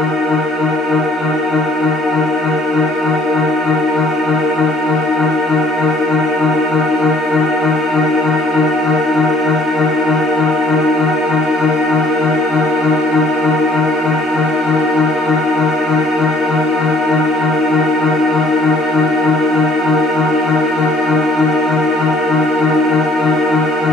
Thank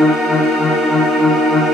Música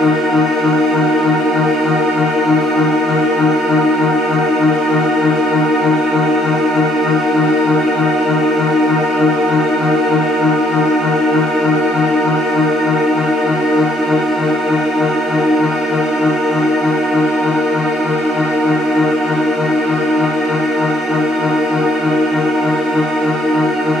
Thank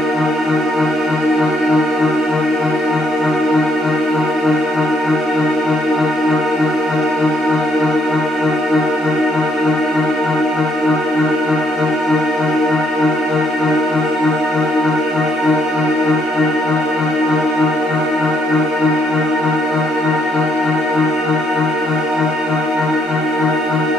you.